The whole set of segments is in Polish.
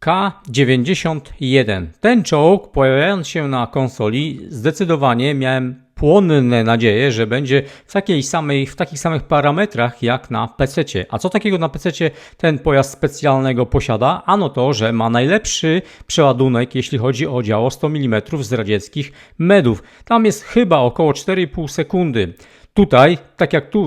K91. Ten czołg, pojawiając się na konsoli, zdecydowanie miałem płonne nadzieje, że będzie w, takiej samej, w takich samych parametrach jak na PC. A co takiego na PC ten pojazd specjalnego posiada? Ano to, że ma najlepszy przeładunek, jeśli chodzi o działo 100 mm z radzieckich medów. Tam jest chyba około 4,5 sekundy. Tutaj, tak jak tu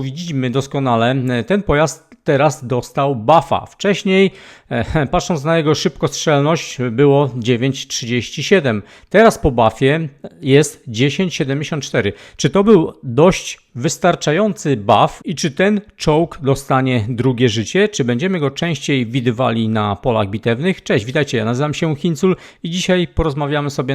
widzimy doskonale, ten pojazd teraz dostał buffa. Wcześniej, e, patrząc na jego szybkostrzelność, było 9,37. Teraz po buffie jest 10,74. Czy to był dość wystarczający buff i czy ten czołg dostanie drugie życie? Czy będziemy go częściej widywali na polach bitewnych? Cześć, witajcie, ja nazywam się Hincul i dzisiaj porozmawiamy sobie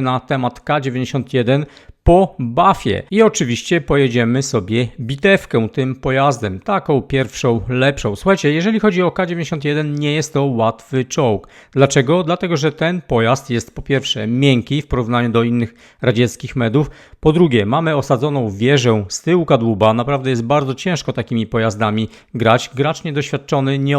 na temat K91 po buffie. I oczywiście pojedziemy sobie bitewkę tym pojazdem, taką pierwszą, lepszą. Słuchajcie, jeżeli chodzi o K91, nie jest to łatwy czołg. Dlaczego? Dlatego, że ten pojazd jest po pierwsze miękki w porównaniu do innych radzieckich medów. Po drugie, mamy osadzoną wieżę z tyłu kadłuba. Naprawdę jest bardzo ciężko takimi pojazdami grać. Gracz niedoświadczony nie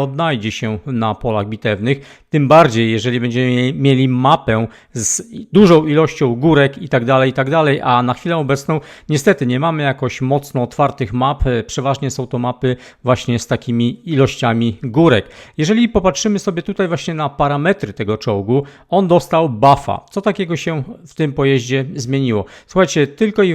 odnajdzie się na polach bitewnych. Tym bardziej, jeżeli będziemy mieli mapę z dużą ilością górek i tak dalej, i tak dalej, a na chwilę obecną niestety nie mamy jakoś mocno otwartych map. Przeważnie są to mapy właśnie z takimi ilościami górek. Jeżeli popatrzymy sobie tutaj właśnie na parametry tego czołgu, on dostał buffa. Co takiego się w tym pojeździe zmieniło? Słuchajcie, tylko i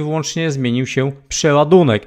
wyłącznie zmienił się przeładunek.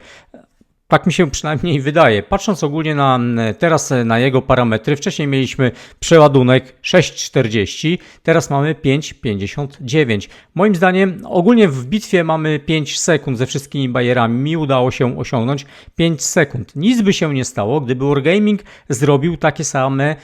Tak mi się przynajmniej wydaje. Patrząc ogólnie na teraz na jego parametry, wcześniej mieliśmy przeładunek 6,40, teraz mamy 5,59. Moim zdaniem ogólnie w bitwie mamy 5 sekund ze wszystkimi bajerami. Mi udało się osiągnąć 5 sekund. Nic by się nie stało, gdyby Wargaming zrobił takie same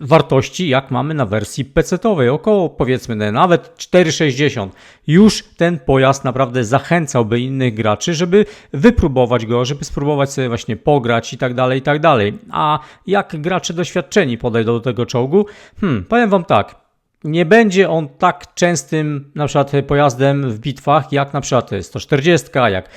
wartości, jak mamy na wersji PC-owej. Około powiedzmy nawet 4,60. Już ten pojazd naprawdę zachęcałby innych graczy, żeby wypróbować go, żeby spróbować spróbować sobie właśnie pograć i tak dalej, i tak dalej. A jak gracze doświadczeni podejdą do tego czołgu? Hmm, powiem Wam tak, nie będzie on tak częstym na przykład pojazdem w bitwach jak na przykład 140, jak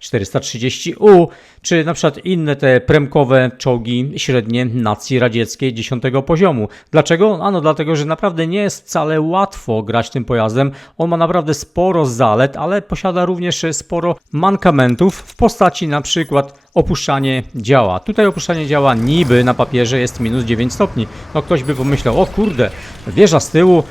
430U, czy na przykład inne te premkowe czołgi średnie nacji radzieckiej 10 poziomu. Dlaczego? Ano dlatego, że naprawdę nie jest wcale łatwo grać tym pojazdem. On ma naprawdę sporo zalet, ale posiada również sporo mankamentów w postaci na przykład opuszczanie działa. Tutaj opuszczanie działa niby na papierze jest minus 9 stopni. No ktoś by pomyślał, o kurde, wieża z tyłu,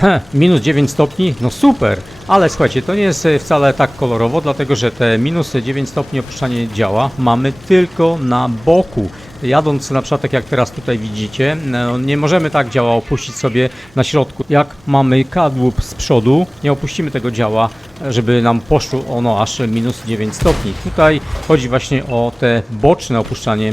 Heh, minus 9 stopni, no super, ale słuchajcie, to nie jest e, wcale tak kolorowo, dlatego że te minus 9 stopni opuszczanie działa mamy tylko na boku. Jadąc na przykład tak jak teraz tutaj widzicie, no, nie możemy tak działa opuścić sobie na środku. Jak mamy kadłub z przodu, nie opuścimy tego działa, żeby nam poszło ono aż minus 9 stopni. Tutaj chodzi właśnie o te boczne opuszczanie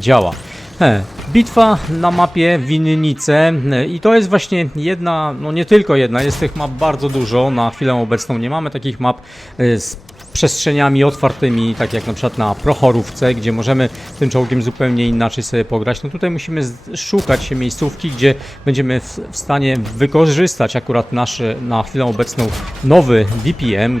działa. He, bitwa na mapie Winnice i to jest właśnie jedna, no nie tylko jedna, jest tych map bardzo dużo. Na chwilę obecną nie mamy takich map e, z przestrzeniami otwartymi, tak jak na przykład na Prochorówce, gdzie możemy tym czołgiem zupełnie inaczej sobie pograć. No tutaj musimy szukać miejscówki, gdzie będziemy w, stanie wykorzystać akurat nasz na chwilę obecną nowy DPM,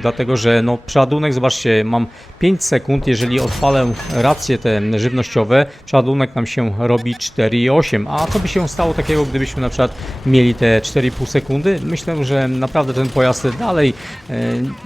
dlatego że no przeładunek, zobaczcie, mam 5 sekund, jeżeli odpalę racje te żywnościowe, przeładunek nam się robi 4,8. A co by się stało takiego, gdybyśmy na przykład mieli te 4,5 sekundy? Myślę, że naprawdę ten pojazd dalej e,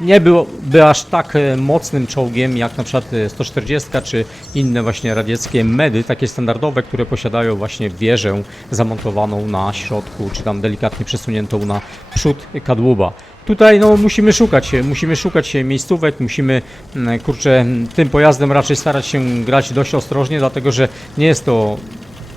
nie byłby aż tak mocnym czołgiem jak na przykład 140 czy inne właśnie radzieckie medy, takie standardowe, które posiadają właśnie wieżę zamontowaną na środku, czy tam delikatnie przesuniętą na przód kadłuba. Tutaj no, musimy szukać, musimy szukać miejscówek, musimy, mm, kurczę, tym pojazdem raczej starać się grać dość ostrożnie, dlatego że nie jest to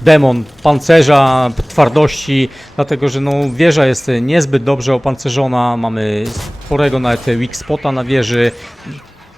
demon pancerza, twardości, dlatego że no, wieża jest niezbyt dobrze opancerzona, mamy sporego nawet weak spota na wieży.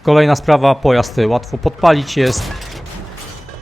Kolejna sprawa, pojazd łatwo podpalić jest,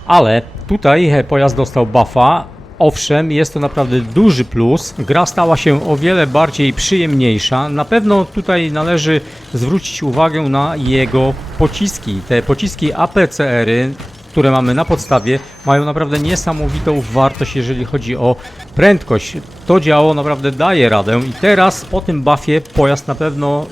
ale tutaj pojazd dostał buffa, Owszem, jest to naprawdę duży plus. Gra stała się o wiele bardziej przyjemniejsza. Na pewno tutaj należy zwrócić uwagę na jego pociski. Te pociski APCR-y które mamy na podstawie, mają naprawdę niesamowitą wartość, jeżeli chodzi o prędkość. To działo naprawdę daje radę i teraz po tym buffie pojazd na pewno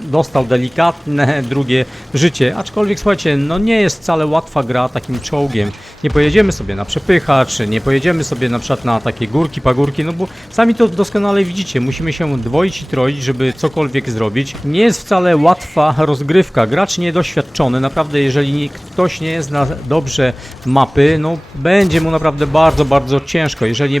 dostał delikatne drugie życie, aczkolwiek słuchajcie, no nie jest wcale łatwa gra takim czołgiem. Nie pojedziemy sobie na przepychacz, nie pojedziemy sobie na przykład na takie górki, pagórki, no bo sami to doskonale widzicie, musimy się dwoić i troić, żeby cokolwiek zrobić. Nie jest wcale łatwa rozgrywka, gracz niedoświadczony, naprawdę jeżeli ktoś nie zna dobrze mapy, no będzie mu naprawdę bardzo, bardzo ciężko, jeżeli nie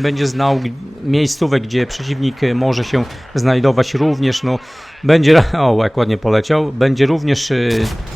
będzie znał miejscówek, gdzie przeciwnik e, może się znajdować również, no będzie, o jak ładnie poleciał, będzie również e,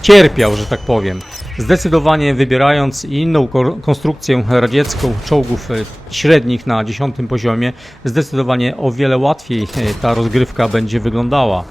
cierpiał, że tak powiem. Zdecydowanie wybierając inną ko- konstrukcję radziecką czołgów e, średnich na 10 poziomie, zdecydowanie o wiele łatwiej e, ta rozgrywka będzie wyglądała.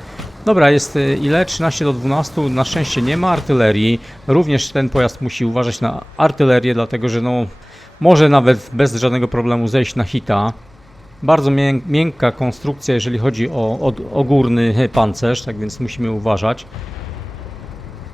Dobra, jest ile? 13 do 12. Na szczęście nie ma artylerii. Również ten pojazd musi uważać na artylerię, dlatego że no, może nawet bez żadnego problemu zejść na hita. Bardzo mię- miękka konstrukcja, jeżeli chodzi o, o, górny pancerz, tak więc musimy uważać.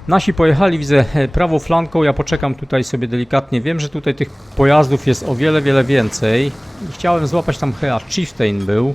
Nasi pojechali, widzę, prawą flanką, ja poczekam tutaj sobie delikatnie. Wiem, że tutaj tych pojazdów jest o wiele, wiele więcej. Chciałem złapać tam chyba Chieftain był.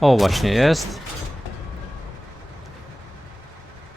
O, właśnie jest.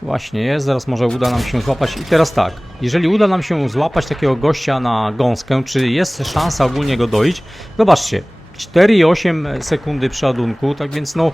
Właśnie jest, zaraz może uda nam się złapać. I teraz tak, jeżeli uda nam się złapać takiego gościa na gąskę, czy jest szansa ogólnie go doić? Zobaczcie, 4,8 sekundy przeładunku, tak więc no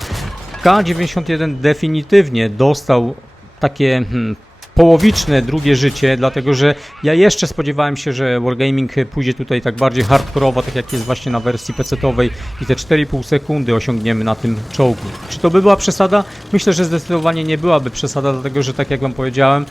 K91 definitywnie dostał takie hmm, połowiczne drugie życie, dlatego że ja jeszcze spodziewałem się, że Wargaming pójdzie tutaj tak bardziej hardkorowo, tak jak jest właśnie na wersji PC-owej i te 4,5 sekundy osiągniemy na tym czołgu. Czy to by była przesada? Myślę, że zdecydowanie nie byłaby przesada, dlatego że tak jak Wam powiedziałem,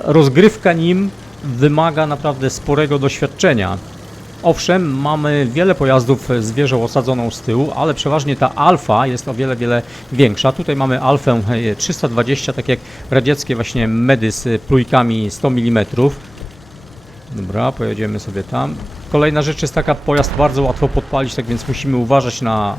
rozgrywka nim wymaga naprawdę sporego doświadczenia. Owszem, mamy wiele pojazdów z wieżą osadzoną z tyłu, ale przeważnie ta alfa jest o wiele, wiele większa. Tutaj mamy alfę e, 320, tak jak radzieckie właśnie medy z plujkami 100 mm. Dobra, pojedziemy sobie tam. Kolejna rzecz jest taka, pojazd bardzo łatwo podpalić, tak więc musimy uważać na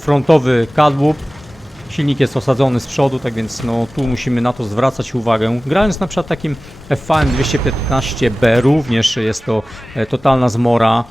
frontowy kadłub. Silnik jest osadzony z przodu, tak więc no, tu musimy na to zwracać uwagę. Grając na przykład takim FVM 215B również jest to e, totalna zmora.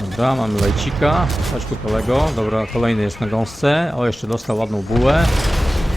Dobra, mamy lejcika. Chodź tu kolego. Dobra, kolejny jest na gąsce. O, jeszcze dostał ładną bułę.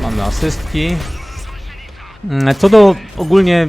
Mamy asystki. Mm, Co do ogólnie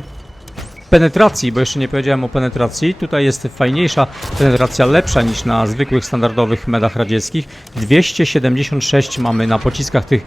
penetracji, bo jeszcze nie powiedziałem o penetracji. Tutaj jest fajniejsza penetracja, lepsza niż na zwykłych, standardowych medach radzieckich. 276 mamy na pociskach tych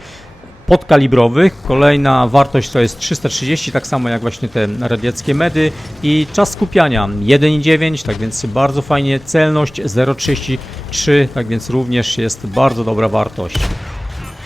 podkalibrowych. Kolejna wartość to jest 330, tak samo jak właśnie te radzieckie medy. I czas skupiania 1,9, tak więc bardzo fajnie. Celność 0,33, tak więc również jest bardzo dobra wartość.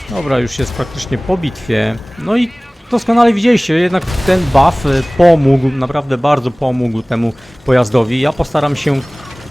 Dobra, już jest praktycznie po bitwie. No i doskonale widzieliście, jednak ten buff y, pomógł, naprawdę bardzo pomógł temu pojazdowi. Ja postaram się,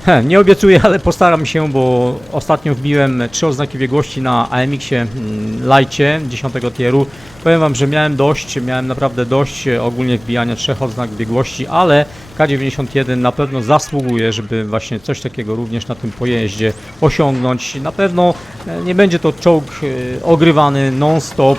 he, nie obiecuję, ale postaram się, bo ostatnio wbiłem trzy oznaki biegłości na AMX-ie mm, Lajcie 10 tieru. Powiem Wam, że miałem dość, miałem naprawdę dość e, ogólnie wbijania trzech oznak biegłości, ale K91 na pewno zasługuje, żeby właśnie coś takiego również na tym pojeździe osiągnąć. Na pewno e, nie będzie to czołg e, ogrywany non-stop,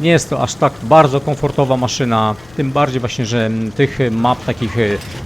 nie jest to aż tak bardzo komfortowa maszyna, tym bardziej właśnie, że tych map takich e,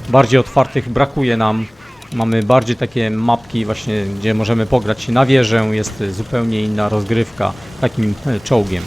bardziej otwartych brakuje nam. Mamy bardziej takie mapki właśnie, gdzie możemy pograć na wieżę, jest zupełnie inna rozgrywka takim e, czołgiem.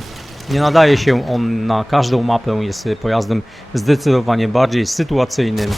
Nie nadaje się on na każdą mapę, jest pojazdem zdecydowanie bardziej sytuacyjnym.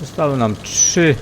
Zostały nam trzy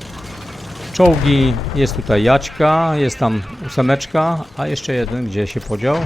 czołgi, jest tutaj Jaćka, jest tam ósemeczka, a jeszcze jeden, gdzie się podział?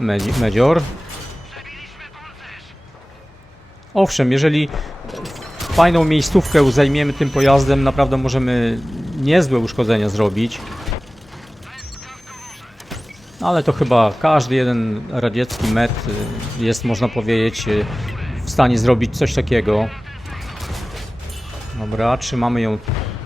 Medzi- Medzior. Owszem, jeżeli fajną miejscówkę zajmiemy tym pojazdem, naprawdę możemy niezłe uszkodzenia zrobić. Ale to chyba każdy jeden radziecki met y, jest, można powiedzieć, y, w stanie zrobić coś takiego. Dobra, trzymamy ją.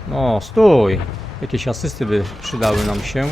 No, stój! Jakieś asysty by przydały nam się.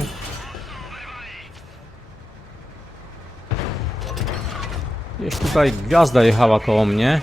Gdzieś tutaj gwiazda jechała koło mnie.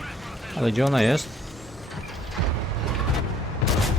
Ale gdzie ona jest?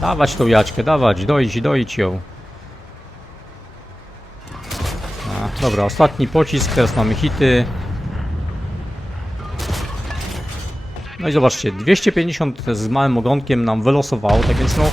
Dawać tą jaćkę, dawać, dojdź, dojdź ją. A, dobra, ostatni pocisk, teraz mamy hity. No i zobaczcie, 250 z małym ogonkiem nam wylosowało, tak więc no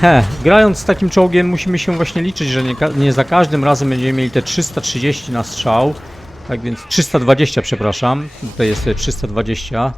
he, grając z takim czołgiem musimy się właśnie liczyć, że nie, nie za każdym razem będziemy mieli te 330 na strzał. Tak więc 320, przepraszam. Tutaj jest e, 320.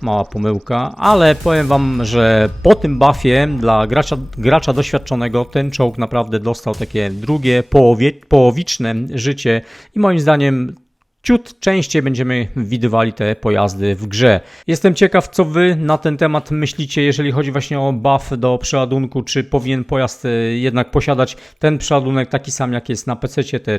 Mała pomyłka, ale powiem wam, że po tym buffie dla gracza, gracza doświadczonego ten czołg naprawdę dostał takie drugie, połowie, połowiczne życie i moim zdaniem ciut częściej będziemy widywali te pojazdy w grze. Jestem ciekaw, co wy na ten temat myślicie, jeżeli chodzi właśnie o buff do przeładunku, czy powinien pojazd e, jednak posiadać ten przeładunek taki sam jak jest na PC, te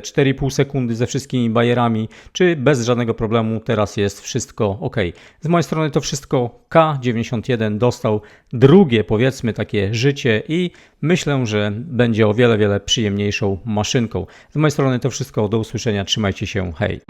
4,5 sekundy ze wszystkimi bajerami, czy bez żadnego problemu teraz jest wszystko ok. Z mojej strony to wszystko K91 dostał drugie powiedzmy takie życie i myślę, że będzie o wiele, wiele przyjemniejszą maszynką. Z mojej strony to wszystko, do usłyszenia, trzymajcie się, hej.